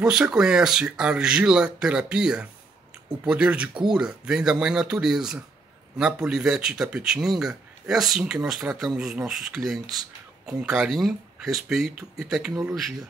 Você conhece argila terapia? O poder de cura vem da mãe natureza. Na Polivete Tapetininga é assim que nós tratamos os nossos clientes, com carinho, respeito e tecnologia.